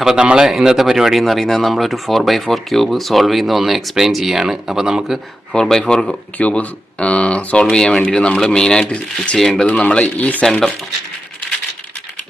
അപ്പോൾ നമ്മളെ ഇന്നത്തെ പരിപാടി എന്ന് പറയുന്നത് നമ്മളൊരു four by four cube solve ചെയ്യുന്ന ഒന്ന് എക്സ്പ്ലെയിൻ ചെയ്യുകയാണ് അപ്പോൾ നമുക്ക് four by four cube solve ചെയ്യാൻ വേണ്ടിയിട്ട് നമ്മൾ മെയിനായിട്ട് ചെയ്യേണ്ടത് നമ്മളെ ഈ സെന്റർ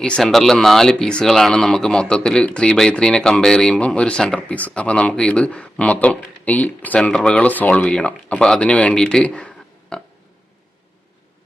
ഈ സെന്ററിൽ നാല് പീസുകളാണ് നമുക്ക് മൊത്തത്തിൽ ത്രീ ബൈ ത്രീനെ കമ്പയർ ചെയ്യുമ്പം ഒരു സെന്റർ പീസ് അപ്പോൾ നമുക്ക് ഇത് മൊത്തം ഈ സെന്ററുകൾ സോൾവ് ചെയ്യണം. അപ്പോൾ അതിന് വേണ്ടിയിട്ട്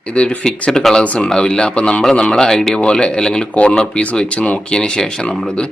ഇതൊരു ഫിക്സഡ് കളേഴ്സ് ഉണ്ടാവില്ല. അപ്പോൾ നമ്മൾ നമ്മുടെ ഐഡിയ പോലെ അല്ലെങ്കിൽ കോർണർ പീസ് വെച്ച് നോക്കിയതിന് ശേഷം നമ്മളിത്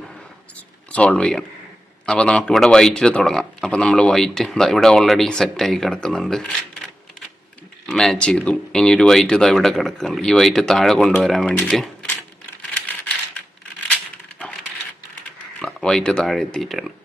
സോൾവ് ചെയ്യണം. അപ്പോൾ നമുക്കിവിടെ വൈറ്റിൽ തുടങ്ങാം. അപ്പോൾ നമ്മൾ വൈറ്റ് ഇതാ ഇവിടെ ഓൾറെഡി സെറ്റായി കിടക്കുന്നുണ്ട്. മാച്ച് ചെയ്തു. ഇനി ഒരു വൈറ്റ് ഇതാ ഇവിടെ കിടക്കുന്നുണ്ട്. ഈ വൈറ്റ് താഴെ കൊണ്ടുവരാൻ വേണ്ടിയിട്ട് വൈറ്റ് താഴെ എത്തിയിട്ടുണ്ട്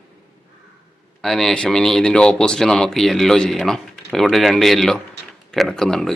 അതിനുശേഷം ഇനി ഇതിന്റെ ഓപ്പോസിറ്റ് നമുക്ക് യെല്ലോ ചെയ്യണം. ഇവിടെ രണ്ട് യെല്ലോ കിടക്കുന്നുണ്ട്.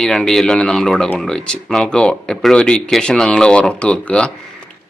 ഈ രണ്ട് യെല്ലോനെ നമ്മളിവിടെ കൊണ്ടുവച്ച്. നമുക്ക് എപ്പോഴും ഒരു ഇക്വേഷൻ നിങ്ങൾ ഓർത്ത് വെക്കുക.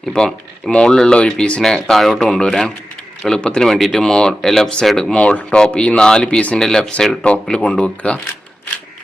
ഇപ്പം മുകളിലുള്ള ഒരു പീസിനെ താഴോട്ട് കൊണ്ടുവരാൻ എളുപ്പത്തിന് വേണ്ടിയിട്ട് മോൾ ലെഫ്റ്റ് സൈഡ് മോൾ ടോപ്പ് ഈ നാല് പീസിന്റെ ലെഫ്റ്റ് സൈഡ് ടോപ്പിൽ കൊണ്ടുവെക്കുക.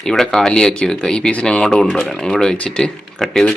ഇവിടെ കാലിയാക്കി വെക്കുക. ഈ പീസിനെ ഇങ്ങോട്ട് കൊണ്ടുവരണം. ഇവിടെ വെച്ചിട്ട് കട്ട് ചെയ്ത്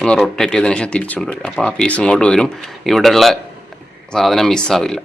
ഒന്ന് റൊട്ടേറ്റ് ചെയ്തതിന് ശേഷം തിരിച്ചു കൊണ്ടുവരും. അപ്പോൾ ആ പീസ് ഇങ്ങോട്ട് വരും. ഇവിടെയുള്ള സാധനം മിസ്സാവില്ല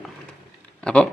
അപ്പം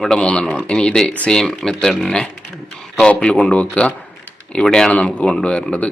ഇവിടെ മൂന്നെണ്ണം ഇനി ഇതേ സെയിം മെത്തേഡിനെ ടോപ്പിൽ കൊണ്ടുവെക്കുക. ഇവിടെയാണ് നമുക്ക് കൊണ്ടുവരേണ്ടത്.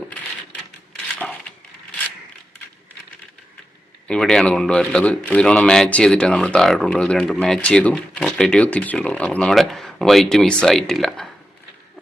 ഇവിടെയാണ് കൊണ്ടുവരേണ്ടത്. ഇതിനോട് മാച്ച് ചെയ്തിട്ടാണ് നമ്മൾ താഴോട്ട് ഇത് രണ്ടും മാച്ച് ചെയ്തു. റൊട്ടേറ്റ് ചെയ്തു. തിരിച്ചുകൊണ്ടുപോകും അപ്പോൾ നമ്മുടെ വൈറ്റ് മിസ്സായിട്ടില്ല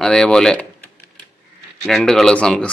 അതേപോലെ രണ്ട് കളേഴ്സ് നമുക്ക്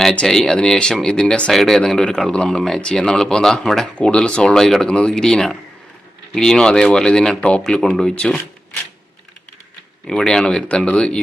മാച്ചായി അതിനുശേഷം ഇതിന്റെ സൈഡ് ഏതെങ്കിലും ഒരു കളർ നമ്മൾ മാച്ച് ചെയ്യാം. നമ്മളിപ്പോൾ എന്താ ഇവിടെ കൂടുതൽ സോൾവ് ആയി കിടക്കുന്നത് ഗ്രീനാണ് ഗ്രീനും അതേപോലെ ഇതിനെ ടോപ്പിൽ കൊണ്ടുവച്ചു. ഇവിടെയാണ് വരുത്തേണ്ടത്. ഈ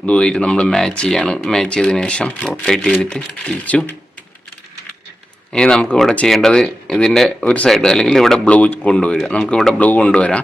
ഇതുമായിട്ട് നമ്മൾ മാച്ച് ചെയ്യാണ്. മാച്ച് ചെയ്തതിന് ശേഷം റൊട്ടേറ്റ് ചെയ്തിട്ട് തിരിച്ചു. ഇനി നമുക്ക് ഇവിടെ ചെയ്യേണ്ടത് ഇതിന്റെ ഒരു സൈഡ് അല്ലെങ്കിൽ ഇവിടെ ബ്ലൂ കൊണ്ടുവരിക. നമുക്ക് ഇവിടെ ബ്ലൂ കൊണ്ടുവരാം.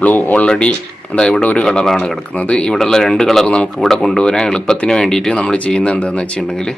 ബ്ലൂ ഓൾറെഡി എന്താ ഇവിടെ ഒരു കളറാണ് കിടക്കുന്നത്. ഇവിടെയുള്ള രണ്ട് കളർ നമുക്ക് ഇവിടെ കൊണ്ടുവരാൻ എളുപ്പത്തിന് വേണ്ടിയിട്ട് നമ്മൾ ചെയ്യുന്നത് എന്താണെന്ന് വെച്ചിട്ടുണ്ടെങ്കിൽ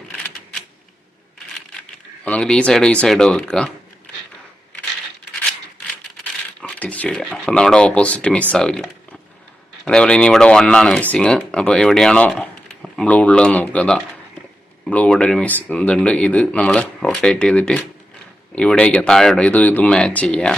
ഒന്നെങ്കിൽ ഈ സൈഡോ ഈ സൈഡോ വെക്കുക. തിരിച്ചു വരിക. അപ്പം നമ്മുടെ ഓപ്പോസിറ്റ് മിസ്സാവില്ല അതേപോലെ ഇനി ഇവിടെ വൺ ആണ് മിസ്സിങ് അപ്പോൾ എവിടെയാണോ ബ്ലൂ ഉള്ളത് നോക്കുക. അതാ ബ്ലൂ ഇവിടെ ഒരു മിസ് ഇതുണ്ട്. ഇത് നമ്മൾ റൊട്ടേറ്റ് ചെയ്തിട്ട് ഇവിടേക്ക് താഴെ ഇത് ഇതും മാച്ച് ചെയ്യുക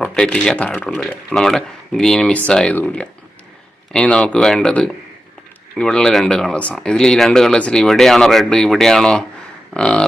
റൊട്ടേറ്റ് ചെയ്യുക താഴോട്ട് വരിക. നമ്മുടെ ഗ്രീൻ മിസ്സായതുമില്ല ഇനി നമുക്ക് വേണ്ടത് ഇവിടെയുള്ള രണ്ട് കളേഴ്സാണ് ഇതിൽ ഈ രണ്ട് കളേഴ്സിൽ ഇവിടെയാണോ റെഡ് ഇവിടെയാണോ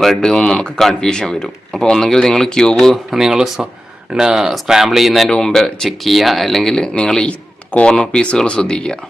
റെഡ് എന്ന് നമുക്ക് കൺഫ്യൂഷൻ വരും. അപ്പോൾ ഒന്നെങ്കിൽ നിങ്ങൾ ക്യൂബ് നിങ്ങൾ സ്ക്രാമ്പിൾ ചെയ്യുന്നതിന്റെ മുമ്പ് ചെക്ക് ചെയ്യുക. അല്ലെങ്കിൽ നിങ്ങൾ ഈ കോർണർ പീസുകൾ ശ്രദ്ധിക്കുക.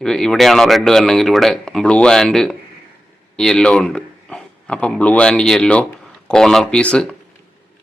ഇവ- ഇവിടെയാണോ റെഡ് വരണമെങ്കിൽ ഇവിടെ ബ്ലൂ ആൻഡ് യെല്ലോ ഉണ്ട്. അപ്പം blue and yellow corner piece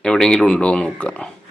എവിടെയെങ്കിലും ഉണ്ടോ എന്ന് നോക്കുക.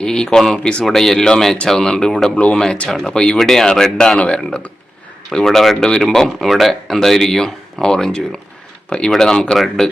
ഈ കോർണർ പീസ് ഇവിടെ യെല്ലോ മാച്ച് ആവുന്നുണ്ട് ഇവിടെ ബ്ലൂ മാച്ച് ആവുന്നുണ്ട് അപ്പോൾ ഇവിടെയാണ് റെഡാണ് വരേണ്ടത്. അപ്പോൾ ഇവിടെ റെഡ് വരുമ്പം ഇവിടെ എന്തായിരിക്കും? ഓറഞ്ച് വരും. അപ്പോൾ ഇവിടെ നമുക്ക് റെഡ്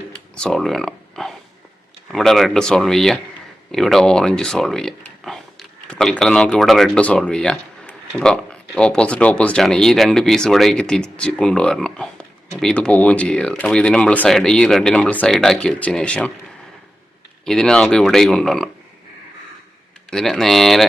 സോൾവ് ചെയ്യണം ഇവിടെ റെഡ് സോൾവ് ചെയ്യുക ഇവിടെ ഓറഞ്ച് സോൾവ് ചെയ്യുക തൽക്കാലം നമുക്ക് ഇവിടെ റെഡ് സോൾവ് ചെയ്യാം. അപ്പോൾ ഓപ്പോസിറ്റ് ഓപ്പോസിറ്റ് ആണ്. ഈ രണ്ട് പീസ് ഇവിടേക്ക് തിരിച്ച് കൊണ്ടുവരണം. അപ്പോൾ ഇത് പോവുകയും ചെയ്യരുത്. അപ്പോൾ ഇതിന് നമ്മൾ സൈഡ് ഈ റെഡിന് നമ്മൾ സൈഡാക്കി വെച്ചതിന് ശേഷം ഇതിനെ നമുക്ക് ഇവിടേക്ക് കൊണ്ടുവരണം. ഇതിനെ നേരെ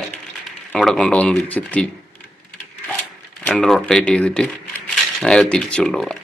ഇവിടെ കൊണ്ടുവന്ന് തിരിച്ച് തി രണ്ട് റൊട്ടേറ്റ് ചെയ്തിട്ട് നേരെ തിരിച്ചു കൊണ്ടുപോകാം.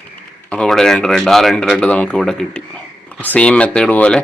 അപ്പോൾ ഇവിടെ രണ്ട് റെഡ്. ആ രണ്ട് റെഡ് നമുക്ക് ഇവിടെ കിട്ടി. സെയിം മെത്തേഡ് പോലെ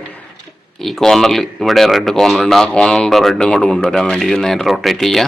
ഈ കോർണറിൽ ഇവിടെ റെഡ് കോർണറുണ്ട് ആ കോർണറിന്റെ റെഡ് ഇങ്ങോട്ട് കൊണ്ടുവരാൻ വേണ്ടിയിട്ട് നേരെ റൊട്ടേറ്റ് ചെയ്യുക.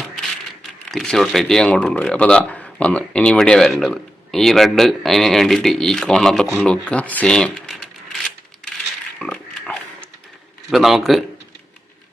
തിരിച്ച് റൊട്ടേറ്റ് ചെയ്യുക അങ്ങോട്ട് കൊണ്ടുവരിക. അപ്പോൾ അതാ വന്ന്. ഇനി ഇവിടെയാണ് വരേണ്ടത്. ഈ റെഡ് അതിന് വേണ്ടിയിട്ട് ഈ കോർണറിൽ കൊണ്ടുവെക്കുക സെയിം ഇപ്പം നമുക്ക്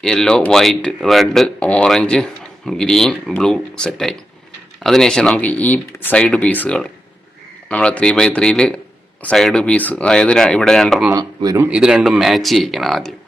yellow white red orange green blue സെറ്റായി അതിനുശേഷം നമുക്ക് ഈ സൈഡ് പീസുകൾ നമ്മുടെ ത്രീ ബൈ ത്രീയിൽ സൈഡ് പീസ് അതായത് ഇവിടെ രണ്ടെണ്ണം വരും. ഇത് രണ്ടും മാച്ച് ചെയ്യിക്കണം ആദ്യം.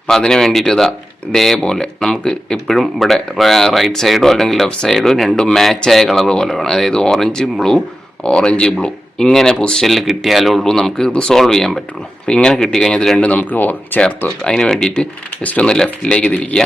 അപ്പം അതിന് വേണ്ടിയിട്ട് ഇതാ ഇതേപോലെ നമുക്ക് എപ്പോഴും ഇവിടെ റൈറ്റ് സൈഡോ അല്ലെങ്കിൽ ലെഫ്റ്റ് സൈഡോ രണ്ടും മാച്ചായ കളർ പോലെ വേണം. അതായത് ഓറഞ്ച് ബ്ലൂ ഓറഞ്ച് ബ്ലൂ ഇങ്ങനെ പൊസിഷനിൽ കിട്ടിയാലേ ഉള്ളൂ നമുക്ക് ഇത് സോൾവ് ചെയ്യാൻ പറ്റുള്ളൂ. അപ്പോൾ ഇങ്ങനെ കിട്ടിക്കഴിഞ്ഞാൽ ഇത് രണ്ടും നമുക്ക് ചേർത്ത് വെക്കാം. അതിന് വേണ്ടിയിട്ട് ജസ്റ്റ് ഒന്ന് ലെഫ്റ്റിലേക്ക് തിരിക്കുക.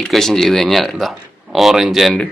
ഈക്വേഷൻ ചെയ്ത് കഴിഞ്ഞാൽ ഇതാ ഓറഞ്ച് ആൻഡ്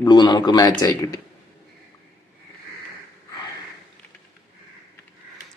ബ്ലൂ നമുക്ക് മാച്ച് ആയി കിട്ടി.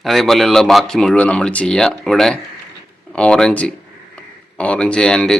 അതേപോലെയുള്ള ബാക്കി മുഴുവൻ നമ്മൾ ചെയ്യുക ഇവിടെ ഓറഞ്ച് ഓറഞ്ച് ആൻഡ്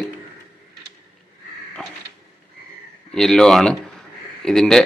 യെല്ലോ ആണ്. ഇതിന്റെ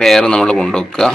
പെയർ നമ്മൾ കൊണ്ടുവെക്കുക.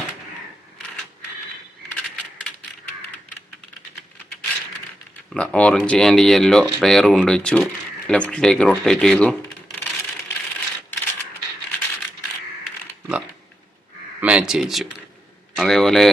ഓറഞ്ച് ആൻഡ് യെല്ലോ പെയർ കൊണ്ടുവച്ചു. ലെഫ്റ്റിലേക്ക് റൊട്ടേറ്റ് ചെയ്തു. മാച്ച് ചെയ്യിച്ചു അതേപോലെ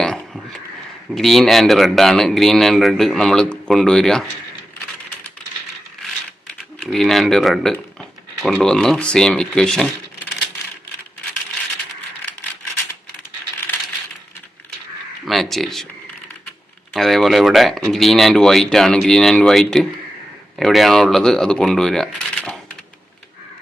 ഗ്രീൻ ആൻഡ് റെഡ് ആണ്. ഗ്രീൻ ആൻഡ് റെഡ് നമ്മൾ കൊണ്ടുവരിക. ഗ്രീൻ ആൻഡ് റെഡ് കൊണ്ടുവന്ന് സെയിം ഇക്വേഷൻ മാച്ച് ചെയ്യിച്ചു അതേപോലെ ഇവിടെ ഗ്രീൻ ആൻഡ് വൈറ്റ് ആണ്. ഗ്രീൻ ആൻഡ് വൈറ്റ് എവിടെയാണോ ഉള്ളത് അത് കൊണ്ടുവരിക.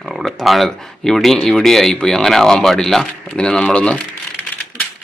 അവിടെ താഴെ ഇവിടെയും ഇവിടെയും ആയിപ്പോയി. അങ്ങനെ ആവാൻ പാടില്ല. അതിനെ നമ്മളൊന്ന്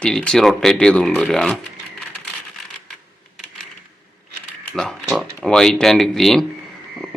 തിരിച്ച് റൊട്ടേറ്റ് ചെയ്ത് കൊണ്ടുവരികയാണ്. White and green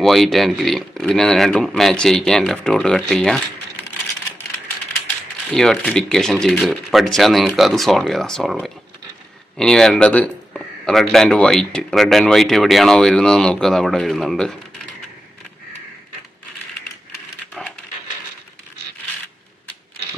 white and green ഇതിനെ രണ്ടും മാച്ച് ചെയ്യിക്കാൻ ലെഫ്റ്റോട്ട് കട്ട് ചെയ്യുക ഈ ഒറ്റ ഡിക്കേഷൻ ചെയ്ത് പഠിച്ചാൽ നിങ്ങൾക്ക് അത് സോൾവ് ചെയ്താൽ സോൾവ് ആയി. ഇനി വരേണ്ടത് red and white red and white എവിടെയാണോ വരുന്നത്? നോക്കുക അവിടെ വരുന്നുണ്ട്.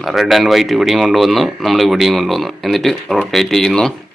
റെഡ് ആൻഡ് വൈറ്റ് ഇവിടെയും കൊണ്ടുവന്നു നമ്മൾ ഇവിടെയും കൊണ്ടുവന്നു. എന്നിട്ട് റൊട്ടേറ്റ് ചെയ്യുന്നു.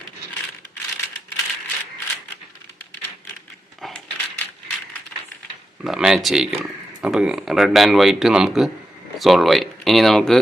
മാച്ച് ചെയ്യിക്കുന്നു. അപ്പോൾ റെഡ് ആൻഡ് വൈറ്റ് നമുക്ക് സോൾവ് ആയി. ഇനി നമുക്ക്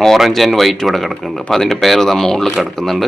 ഓറഞ്ച് ആൻഡ് വൈറ്റ് ഇവിടെ കിടക്കുന്നുണ്ട്. അപ്പോൾ അതിന്റെ പേര് ഇതാ മുകളിൽ കിടക്കുന്നുണ്ട്.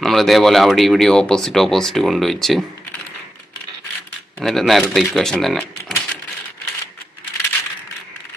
നമ്മൾ ഇതേപോലെ അവിടെ ഇവിടെ ഓപ്പോസിറ്റ് ഓപ്പോസിറ്റ് കൊണ്ടുവച്ച് എന്നിട്ട് നേരത്തെ ഇക്വേഷൻ തന്നെ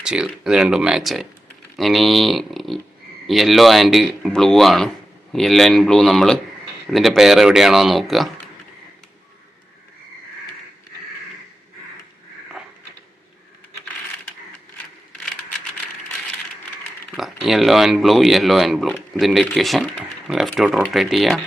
ചെയ്തു. ഇത് രണ്ടും മാച്ചായി ഇനി യെല്ലോ ആൻഡ് ബ്ലൂ ആണ്. യെല്ലോ ആൻഡ് ബ്ലൂ നമ്മൾ ഇതിന്റെ പേർ എവിടെയാണോ നോക്കുക. Yellow and blue yellow and blue ഇതിന്റെ ഇക്വേഷൻ ലെഫ്റ്റോട്ട് റൊട്ടേറ്റ് ചെയ്യുക.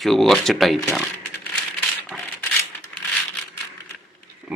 ക്യൂബ് കുറച്ച് ടൈറ്റാണ്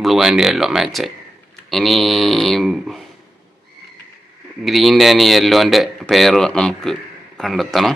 ബ്ലൂ ആൻഡ് യെല്ലോ മാച്ചായി ഇനി ഗ്രീന്റെ ആൻഡ് യെല്ലോന്റെ പെയർ നമുക്ക് കണ്ടെത്തണം.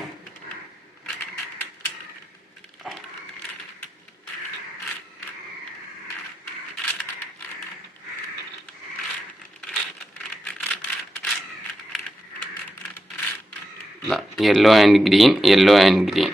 Yellow and green yellow and green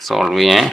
solve ചെയ്യാൻ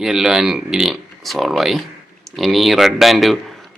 യെല്ലോ ആൻഡ് ഗ്രീൻ സോൾവായി ഇനി red and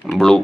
blue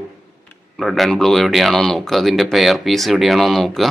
red and blue എവിടെയാണോ നോക്കുക. അതിന്റെ പെയർ പീസ് എവിടെയാണോ നോക്കുക.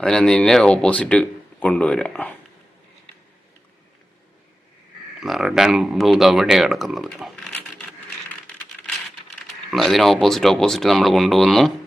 അതിനെ നിന്നെ ഓപ്പോസിറ്റ് കൊണ്ടുവരിക. റെഡ് ആൻഡ് ബ്ലൂ ഇത് അവിടെ കിടക്കുന്നത്. അതിന് ഓപ്പോസിറ്റ് ഓപ്പോസിറ്റ് നമ്മൾ കൊണ്ടുവന്നു.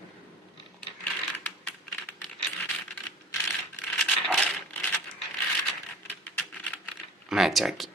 മാച്ചാക്കി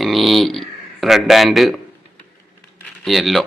ഇനി red and yellow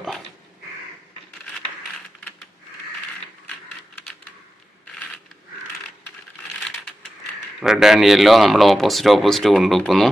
red and yellow നമ്മൾ ഓപ്പോസിറ്റ് ഓപ്പോസിറ്റ് കൊണ്ടുവെക്കുന്നു.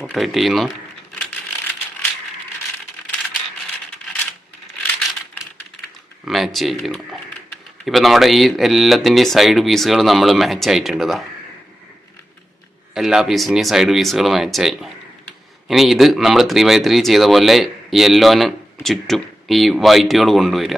റൊട്ടേറ്റ് ചെയ്യുന്നു. മാച്ച് ചെയ്യുന്നു. ഇപ്പം നമ്മുടെ ഈ എല്ലാത്തിന്റെയും സൈഡ് പീസുകൾ നമ്മൾ മാച്ച് ആയിട്ടുണ്ട് എല്ലാ പീസിന്റെയും സൈഡ് പീസുകൾ മാച്ചായി ഇനി ഇത് നമ്മൾ ത്രീ ബൈ ത്രീ ചെയ്ത പോലെ യെല്ലോന് ചുറ്റും ഈ വൈറ്റുകൾ കൊണ്ടുവരിക.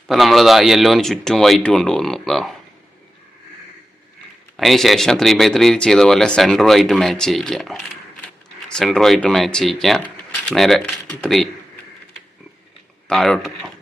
ഇപ്പം നമ്മളിതാ യെല്ലോന് ചുറ്റും വൈറ്റ് കൊണ്ടുവന്നു. ഇതാ അതിനുശേഷം ത്രീ ബൈ ത്രീ ചെയ്ത പോലെ സെന്ററുമായിട്ട് മാച്ച് ചെയ്യിക്കുക. സെന്ററുമായിട്ട് മാച്ച് ചെയ്യിക്കുക. നേരെ ത്രീ താഴോട്ട്.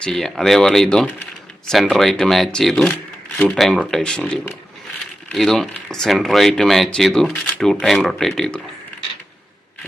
ചെയ്യുക അതേപോലെ ഇതും സെന്ററായിട്ട് മാച്ച് ചെയ്തു ടു ടൈം റൊട്ടേഷൻ ചെയ്തു. ഇതും സെന്ററായിട്ട് മാച്ച് ചെയ്തു ടു ടൈം റൊട്ടേറ്റ് ചെയ്തു.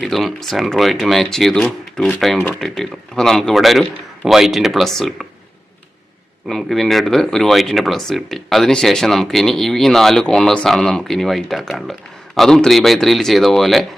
ഇതും സെന്ററുമായിട്ട് മാച്ച് ചെയ്തു ടു ടൈം റൊട്ടേറ്റ് ചെയ്തു. അപ്പോൾ നമുക്ക് ഇവിടെ ഒരു വൈറ്റിന്റെ പ്ലസ് കിട്ടും. നമുക്ക് ഇതിന്റെ അടുത്ത് ഒരു വൈറ്റിന്റെ പ്ലസ് കിട്ടി. അതിനുശേഷം നമുക്ക് ഇനി ഈ- നാല് കോർണേഴ്സാണ് നമുക്ക് ഇനി വൈറ്റ് ആക്കാനുള്ളത്. അതും ത്രീ ബൈ ത്രീയിൽ ചെയ്ത പോലെ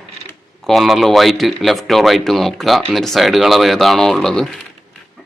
കോർണറിൽ വൈറ്റ് ലെഫ്റ്റോ റൈറ്റ് നോക്കുക. എന്നിട്ട് സൈഡ് കളർ ഏതാണോ ഉള്ളത്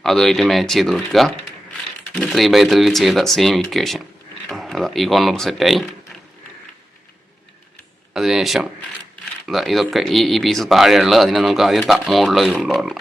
അതുമായിട്ട് മാച്ച് ചെയ്ത് വെക്കുക. ത്രീ ബൈ ത്രീയിൽ ചെയ്ത സെയിം ഇക്വേഷൻ അതാ ഈ കോർണർ സെറ്റായി അതിനുശേഷം അതാ ഇതൊക്കെ ഈ ഈ പീസ് താഴെയുള്ള അതിനെ നമുക്ക് ആദ്യം മുകളിലുള്ള ഇത് കൊണ്ടുവരണം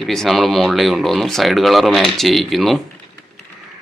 ഈ പീസ് നമ്മൾ മുകളിലേക്ക് കൊണ്ടുവന്നു സൈഡ് കളർ മാച്ച് ചെയ്യിക്കുന്നു.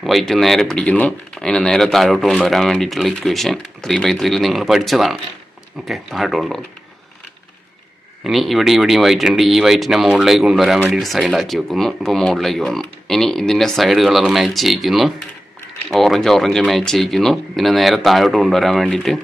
വൈറ്റ് നേരെ പിടിക്കുന്നു. അതിനെ നേരെ താഴോട്ട് കൊണ്ടുവരാൻ വേണ്ടിയിട്ടുള്ള ഇക്വേഷൻ ത്രീ ബൈ ത്രീയിൽ നിങ്ങൾ പഠിച്ചതാണ്. ഓക്കെ താഴോട്ട് കൊണ്ടുവന്നു ഇനി ഇവിടെ ഇവിടെയും വൈറ്റ് ഉണ്ട്. ഈ വൈറ്റിനെ മുകളിലേക്ക് കൊണ്ടുവരാൻ വേണ്ടി വേണ്ടിയിട്ട് സൈഡാക്കി വെക്കുന്നു. ഇപ്പോൾ മുകളിലേക്ക് വന്നു. ഇനി ഇതിന്റെ സൈഡ് കളർ മാച്ച് ചെയ്യിക്കുന്നു. ഓറഞ്ച് ഓറഞ്ച് മാച്ച് ചെയ്യിക്കുന്നു. ഇതിനെ നേരെ താഴോട്ട് കൊണ്ടുവരാൻ വേണ്ടിയിട്ട്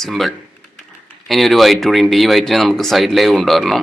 സിമ്പിൾ ഇനി ഒരു വൈറ്റ് കൂടി ഉണ്ട്. ഈ വൈറ്റിനെ നമുക്ക് സൈഡിലേക്ക് കൊണ്ടുവരണം.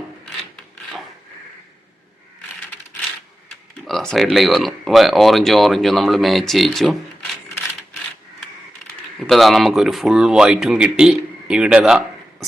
സൈഡിലേക്ക് വന്നു. ഓറഞ്ചും ഓറഞ്ചും നമ്മൾ മാച്ച് ചെയ്യിച്ചു. ഇപ്പോൾ ഇതാ നമുക്കൊരു ഫുൾ വൈറ്റും കിട്ടി. ഇവിടെ ഇതാ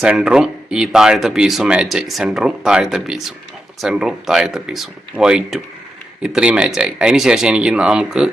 സെന്ററും ഈ താഴത്തെ പീസും മാച്ചായി സെന്ററും താഴത്തെ പീസും സെന്ററും താഴത്തെ പീസും വൈറ്റും ഇത്രയും മാച്ചായി അതിന് ശേഷം എനിക്ക് നമുക്ക്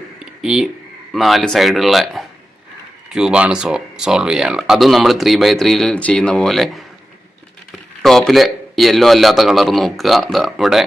ഈ നാല് സൈഡുള്ള ക്യൂബാണ് സോ സോൾവ് ചെയ്യാനുള്ളത്. അതും നമ്മൾ ത്രീ ബൈ ത്രീയിൽ ചെയ്യുന്ന പോലെ ടോപ്പിലെ യെല്ലോ അല്ലാത്ത കളർ നോക്കുക. ഇവിടെ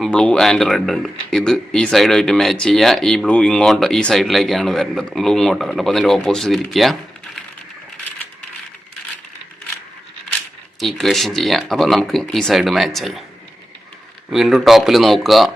ബ്ലൂ ആൻഡ് റെഡ് ഉണ്ട്. ഇത് ഈ സൈഡായിട്ട് മാച്ച് ചെയ്യുക. ഈ ബ്ലൂ ഇങ്ങോട്ട് ഈ സൈഡിലേക്കാണ് വരേണ്ടത്. ബ്ലൂ ഇങ്ങോട്ടാണ് വരേണ്ടത്. അപ്പോൾ അതിന്റെ ഓപ്പോസിറ്റ് തിരിക്കുക. ഈക്വേഷൻ ചെയ്യുക. അപ്പോൾ നമുക്ക് ഈ സൈഡ് മാച്ചായി വീണ്ടും ടോപ്പിൽ നോക്കുക.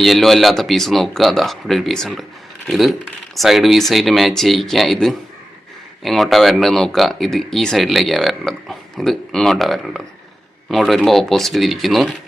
യെല്ലോ അല്ലാത്ത പീസ് നോക്കുക. അതാ ഇവിടെ ഒരു പീസ് ഉണ്ട്. ഇത് സൈഡ് പീസായിട്ട് മാച്ച് ചെയ്യിക്കുക. ഇത് എങ്ങോട്ടാണ് വരേണ്ടത് നോക്കുക. ഇത് ഈ സൈഡിലേക്കാണ് വരേണ്ടത്. ഇത് ഇങ്ങോട്ടാണ് വരേണ്ടത്. ഇങ്ങോട്ട് വരുമ്പോൾ ഓപ്പോസിറ്റ് തിരിക്കുന്നു.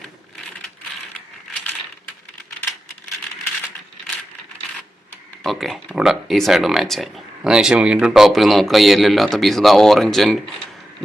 ഓക്കെ ഇവിടെ ഈ സൈഡ് മാച്ചായി അതിനുശേഷം വീണ്ടും ടോപ്പിൽ നോക്കുക. യെല്ലോ ഇല്ലാത്ത പീസ് ഇതാ ഓറഞ്ച് ആൻഡ്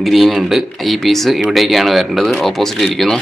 ഗ്രീൻ ഉണ്ട്. ഈ പീസ് ഇവിടേക്കാണ് വരേണ്ടത്. ഓപ്പോസിറ്റ് ഇരിക്കുന്നു.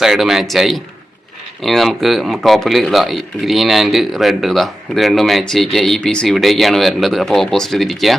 സൈഡ് മാച്ചായി ഇനി നമുക്ക് ടോപ്പിൽ ഇതാ ഗ്രീൻ ആൻഡ് റെഡ് ഇതാ. ഇത് രണ്ടും മാച്ച് ചെയ്യിക്കുക. ഈ പീസ് ഇവിടേക്കാണ് വരേണ്ടത്. അപ്പോൾ ഓപ്പോസിറ്റ് തിരിക്കുക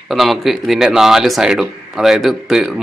അപ്പോൾ നമുക്ക് ഇതിന്റെ നാല് സൈഡും അതായത്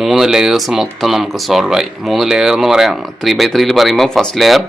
മൂന്ന് ലെയേഴ്സ് മൊത്തം നമുക്ക് സോൾവ് ആയി. മൂന്ന് ലെയർ എന്ന് പറയാം ത്രീ ബൈ ത്രീയിൽ പറയുമ്പോൾ first layer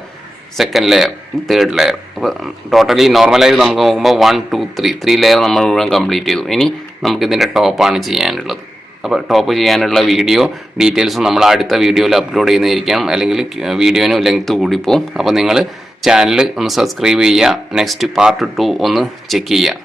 second layer third layer അപ്പോൾ ടോട്ടലി നോർമലായി നമുക്ക് നോക്കുമ്പോൾ one two three three layer നമ്മൾ മുഴുവൻ കംപ്ലീറ്റ് ചെയ്തു. ഇനി നമുക്ക് ഇതിന്റെ ടോപ്പാണ് ചെയ്യാനുള്ളത്. അപ്പോൾ ടോപ്പ് ചെയ്യാനുള്ള വീഡിയോ ഡീറ്റെയിൽസ് നമ്മൾ അടുത്ത വീഡിയോയിൽ അപ്ലോഡ് ചെയ്യുന്നതായിരിക്കണം. അല്ലെങ്കിൽ വീഡിയോന് ലെങ്ത് കൂടി പോകും അപ്പോൾ നിങ്ങൾ ചാനൽ ഒന്ന് സബ്സ്ക്രൈബ് ചെയ്യുക. നെക്സ്റ്റ് പാർട്ട് ടു ഒന്ന് ചെക്ക് ചെയ്യുക.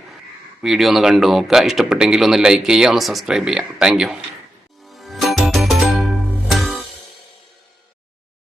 വീഡിയോ ഒന്ന് കണ്ടു നോക്കുക. ഇഷ്ടപ്പെട്ടെങ്കിൽ ഒന്ന് ലൈക്ക് ചെയ്യുക. ഒന്ന് സബ്സ്ക്രൈബ് ചെയ്യുക. താങ്ക്